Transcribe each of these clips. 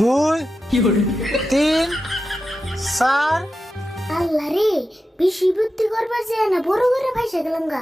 দুই তিন চার। আল্লাহ রে বেশি বুদ্ধি করবার যে না বড় করে ভাইসা গেলাম গা।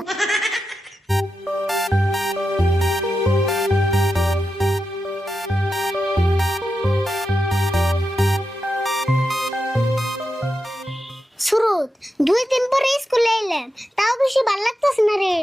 সুরত দুই দিন পরে স্কুলে এলাম তাও বেশি ভালো লাগতেছে না রে।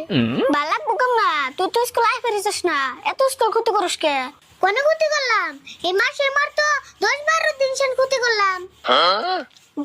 ভালো লাগবো না তুই তো স্কুল আই ফেরিস না। এত স্কুল ক্ষতি করিস কে? কোনে ক্ষতি করলাম। এই মাসে মার তো দশ বারো দিন সেন ক্ষতি করলাম।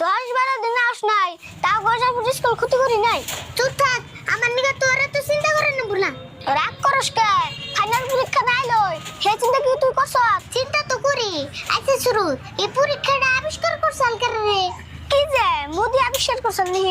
দশ বারো দিন আস নাই, তাও গজার পুরো স্কুল ক্ষতি করি নাই। চুপ থাক, আমার নিকে তোর তো চিন্তা করে না না রাগ করস কে? ফাইনাল পরীক্ষা নাই লই। হে চিন্তা কি তুই করছ? চিন্তা তো করি। আচ্ছা শুরু। এই পরীক্ষাটা আবিষ্কার করছাল করে রে কি যে, মোদি আবিষ্কার করছাল নি?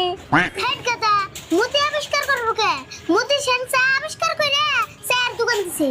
হেড গাদা, মোদি আবিষ্কার করব কে? মোদি সেন্সা আবিষ্কার করে স্যার দোকান দিছে।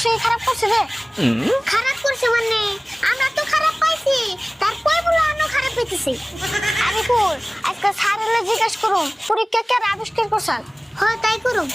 সে খারাপ করছে রে। খারাপ করছে মানে? আমরা তো খারাপ পাইছি। তারপর বলে অন্য খারাপ পেতেছি আরে ফুল আজকে স্যারের জিজ্ঞেস করুন পরীক্ষা কে আবিষ্কার করছেন? হ্যাঁ তাই করুন।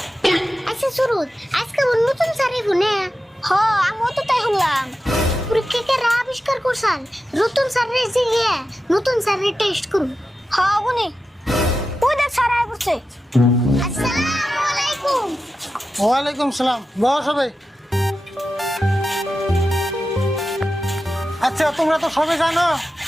আচ্ছা শুরু আজকে নতুন স্যার গুনে হ আমিও তো তাই শুনলাম পরীক্ষা কে আবিষ্কার করছেন? নতুন স্যারের জিগে নতুন স্যারের টেস্ট করুন। হ গুনি ওই দেখ স্যার আয় করছে? আসসালামু আলাইকুম। ওয়ালাইকুম সালাম। বস সবাই আচ্ছা তোমরা তো সবাই জানো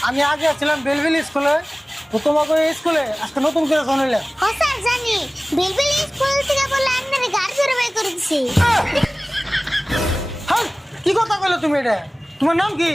আমি আগে ছিলাম বেলবিল স্কুলে তো তোমাকে এই স্কুলে আজকে নতুন করে জানাইলাম হ্যাঁ স্যার জানি। বিলবিল স্কুল থেকে বলে আপনার গাড়ি ধরে বের করে দিছি। হ্যাঁ কি কথা কইলে তুমি এটা? তোমার নাম কি?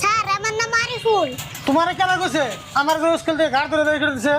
স্যার আমার নাম আরিফুল। তোমার কেন কইছে? আমার যে স্কুল থেকে ঘাট ধরে বের করে দিছে।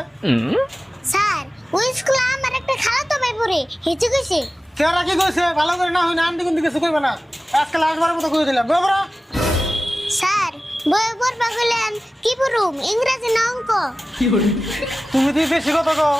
স্যার ওই স্কুলে আমার একটা খালাতো ভাই পড়ে হেঁচে গেছে কেরা কি কইছে? ভালো করে না হয় না আন্টি কিন্তু কিছু কইবে না। আজকে লাস্টবারের মতো কই দিলাম। বড় বই পড়বা গেলেন কি পড়ুম ইংরেজি না অঙ্ক। তুমি তুই বেশি কথা কও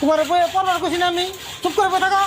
তোমার বইয়ে পড়ার কইছি না আমি? চুপ করে বসে থাকো।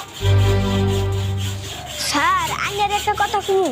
স্যার আইনের একটা কথা শুনি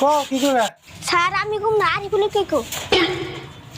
ক কি করবে? স্যার আমি ঘুম না আরিফুলে কে কো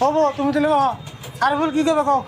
হব তুমি দিলে কহ আর বল কি করবে কও?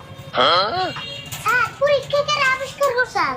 স্যার পরীক্ষা কে আবিষ্কার করছাল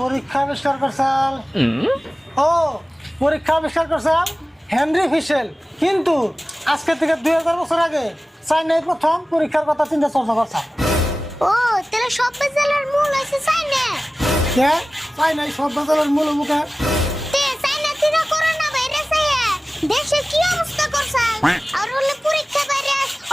পরীক্ষা আবিষ্কার করছাল ও পরীক্ষা আবিষ্কার করছাল হেনরি ফিশেল কিন্তু আজকে থেকে দুই হাজার বছর আগে চাইনায় প্রথম পরীক্ষার কথা চিন্তা চর্চা করছাল ও তাহলে সব জেলার মূল হইছে চাইনা। কে? চাইনাই সব বাজারের মূল মুখে। তে চাইনা থেকে করোনা ভাইরাস আইয়া দেশে কি অবস্থা আর হলে পরীক্ষা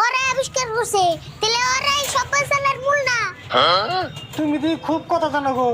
ওরা আবিষ্কার করছে। তাহলে ওরাই সব জেলার মূল না? তুমি দি খুব কথা জানো গো।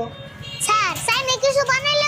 স্যার চাইনা কিছু বানাইলে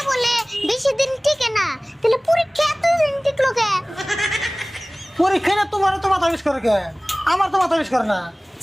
বেশি দিন টিকে না তাহলে পরীক্ষা এত দিন টিকলো কে? পরীক্ষায় না তোমার তো মাথা আবিষ্কার কে? আমার তো মাথা আবিষ্কার না।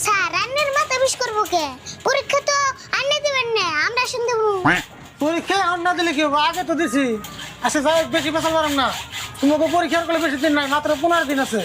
স্যার আন্নের মাথা বিষ করব কে? পরীক্ষা তো আন্নে দিবেন না আমরা শুনতে পরীক্ষায় আর না দিলে কি হব? আগে তো দিছি। আচ্ছা যাই হোক, বেশি বেসা পারম না। তোমাকে পরীক্ষার করলে বেশি দিন নাই মাত্র পনেরো দিন আছে।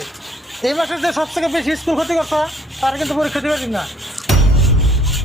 এই মাসে যে সব থেকে বেশি স্কুল ক্ষতি করছ তার কিন্তু পরীক্ষা দিবে দিন না।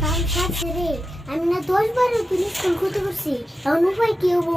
কাম সাথে রে আমি না দশ বারো পুলিশ স্কুল ক্ষতি পারছি এখন উপায় কি হব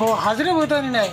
ও হাজিরে বইতানি নাই।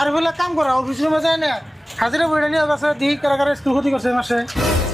আর বলে কাম করা অফিস মজা যায় না হাজিরে বইটা নিয়ে গেছে দিই কারা কারা স্কুল ক্ষতি করছে মাসে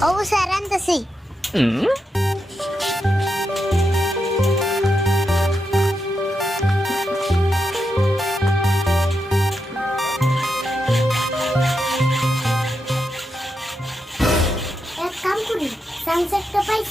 ও স্যার আনতেছি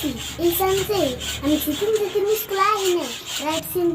একটা পাইছি এই চান্সে আমি সিটিং সিটিং স্কুল আহি না রাইট সিম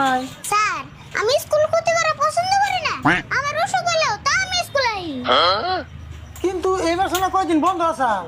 নাই। স্যার আমি স্কুল ক্ষতি করা পছন্দ করি না। আমার অসুখ হলেও তা আমি স্কুল আই কিন্তু এই মাসে না কয়দিন বন্ধ আসাল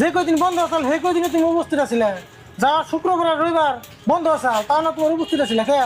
যে কয়দিন বন্ধ আসাল সেই কয়দিনে তুমি উপস্থিত আছিলে? যা শুক্রবার আর রবিবার বন্ধ আসাল তা না তোমার উপস্থিত আছিলে কে?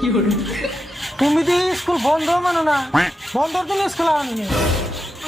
কি তুমি তো স্কুল বন্ধ মানো না। বন্ধ তুমি স্কুল আনি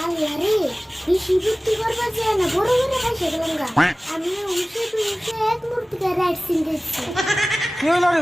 আল্লাহ রে বেশি বুদ্ধি করবা যে না বড় বড় হাসে গেলাম গা আমি উঠে উঠে এক মূর্তি রাইট সিন দেখছি। কি হইল রে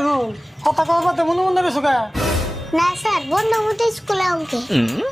কথা কওয়া পাতে মনে মনে রেছো কা? না স্যার বন্ধ মতো স্কুলে আমাকে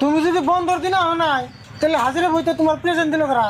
তুমি যদি বন্ধর দিন আহ নাই তাহলে হাজিরা বইতে তোমার প্রেজেন্ট দিল করা?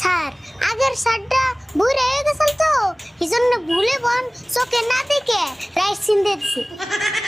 স্যার আগের স্যারটা বুড়ে হয়ে গেছিল তো এই জন্য ভুলে বন চোখে না দেখে রাইট সিন দেখছি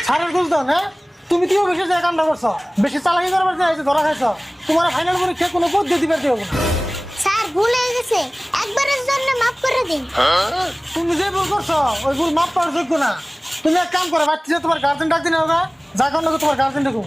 সারের গুল দাও না। তুমি তিও বেশি যায় কামটা করছ? বেশি চালাকি করবার যে ধরা খাইছো। তোমার ফাইনাল পরীক্ষা কোনো পদ্ধতি দিবার দেবো স্যার ভুল হয়ে গেছে। একবারের জন্য মাফ করে দিন। তুমি যে ভুল করছ ওই ভুল মাপ পাওয়ার যোগ্য না। তুমি এক কাম করো বাচ্চা তোমার গার্জেন ডাক দিন হোগা যা কারণ তোমার গার্জেন ডাকবো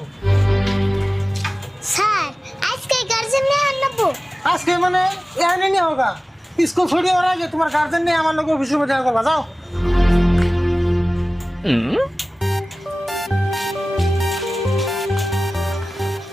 স্যার আজকে গার্জেন নিয়ে আনব আজকে মানে এনে নিয়ে হোগা স্কুল ছুটি হওয়ার আগে তোমার গার্জেন নিয়ে আমার লোক অফিসের মধ্যে দেখা করবা যাও।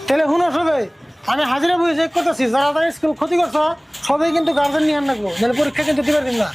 তাহলে শুনো সবাই আমি হাজিরা বই চেক করতেছি যারা যারা স্কুল ক্ষতি করছ সবাই কিন্তু গার্জেন নিয়ে আনব নাহলে পরীক্ষা কিন্তু দিবার দিন না।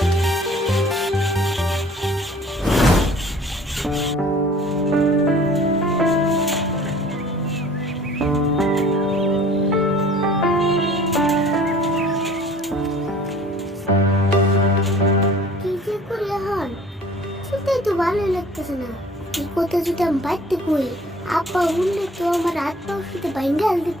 আপা উঠলে তো আমার হাত পাও সাথে বাইঙ্গাল দিব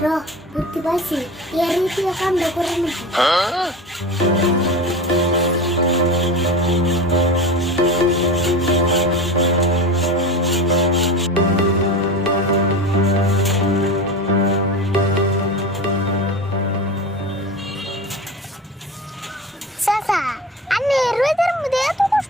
র বুঝতে পারছি এর কামটা করে নাকি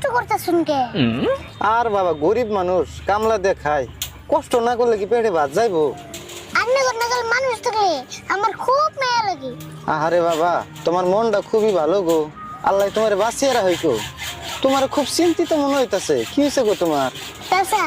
কষ্ট করতেছুন কে? আর বাবা গরিব মানুষ কামলা দেখায়। কষ্ট না করলে কি পেটে ভাত যাইবো? আন্না নাগাল মানুষ থাকলে আমার খুব মায়া লাগে। আহারে বাবা তোমার মনটা খুবই ভালো গো। আল্লাহ তোমার বাঁচিয়ে রাখো তোমার খুব চিন্তিত মনে হইতাছে। কি হয়েছে গো তোমার? চাচা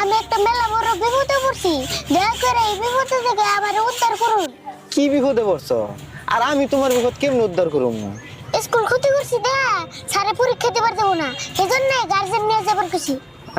আমি একটা মেলা বড় বিপদে পড়ছি। দয়া করে এই বিপদ থেকে আমার উদ্ধার করুন। কি বিপদে পড়ছ? আর আমি তোমার বিপদ কেমন উদ্ধার করুম? স্কুল ক্ষতি করছি দা স্যারে পরীক্ষা দিবার দেবো না। সেজন্য গার্জেন নিয়ে যাবার খুশি।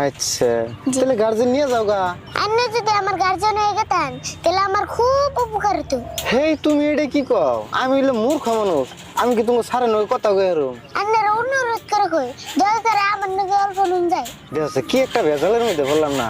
আচ্ছা তাহলে গার্জেন নিয়ে যাও গা। আন্না যদি আমার গার্জেন হয়ে গেতেন তাহলে আমার খুব উপকার হতো। হেই তুমি এটা কি কও? আমি মূর্খ মানুষ। আমি কি তোমার সারে নয় কথা কই আরও আন্নার অনুরোধ করে কই দয়া করে আমার নাকি অল্প নুন যায়। দেখছে কি একটা ভেজালের মধ্যে বললাম না।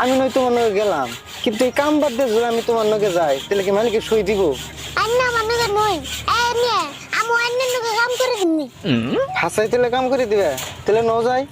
আমি নয় তোমার নগে গেলাম। কিন্তু এই কাম বাদ দিয়ে যদি আমি তোমার নগে যাই তাহলে কি মালিকে সই দিব? আন্না আমার নাকি নই এ নিয়ে আমি অন্যের নাকি কাম হাসাই তাহলে কাম করে দিবে? তাহলে ন যাই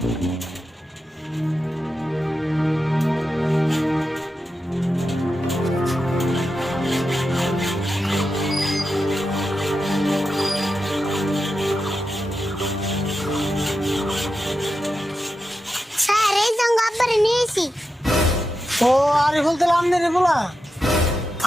স্যার ও আরিফুল তাহলে আমনে রে বলা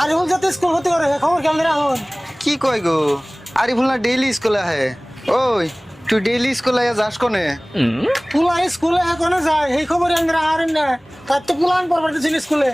আরিফুল যাতে স্কুল ক্ষতি করে খবর কেমন রাখুন কি কয় গো? আরিফুল না ডেইলি স্কুলে আহে। ওই তুই ডেইলি স্কুলে আয়া যাস কোনে? পুলা স্কুলে এখনও যায় এই খবর আমরা হারেন না তার তো পুলান পড়বার দিছিল স্কুলে।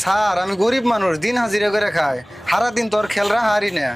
স্যার আমি গরিব মানুষ দিন হাজিরা করে খাই। সারা দিন তোর খেলরা হারি না।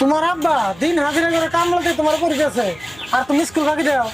তোমার আব্বা দিন হাজিরা করে কাম লাগে তোমার পরীক্ষা আছে। আর তুমি স্কুল ফাঁকি দাও।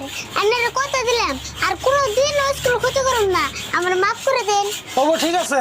স্যার আন্নার কথা দিলাম। আর কোনো দিন স্কুল ক্ষতি করুন না। আমার মাফ করে দেন। তবু ঠিক আছে।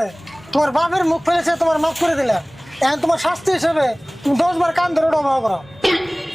তোমার বাপের মুখ ফেলেছে তোমার মাফ করে দিলাম। এখন তোমার শাস্তি হিসেবে তুমি দশ বার কান ধরে ওটা করো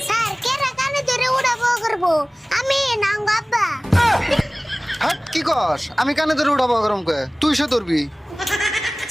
স্যার কেরা কানে ধরে উড়াবো করব? আমি নাম আব্বা। হ্যাঁ কি কস? আমি কানে ধরে উঠাবো গরম কে তুই সে ধরবি?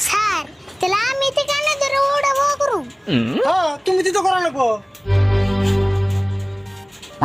স্যার তাহলে আমি তো কানে ধরে উড়াবো করুম। হ্যাঁ তুমি তো করা লাগবো।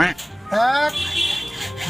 এক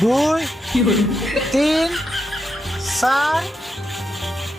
দুই তিন চার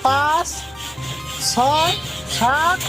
পাঁচ ছয় সাত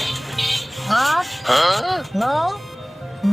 আট নয়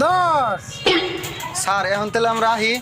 দশ। স্যার এখন তাহলে আমরা আহি।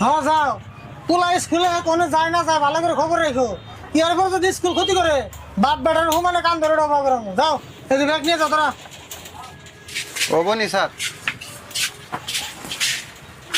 হ্যাঁ যাও। পোলা স্কুলে কোনো যায় না যায় ভালো করে খবর রেখো। ইয়ার পর যদি স্কুল ক্ষতি করে বাপ বেটার হুমানে কান ধরে ডবা করো যাও এই ব্যাগ নিয়ে যাও তোরা। হবনি স্যার।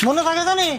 মনে থাকে জানি?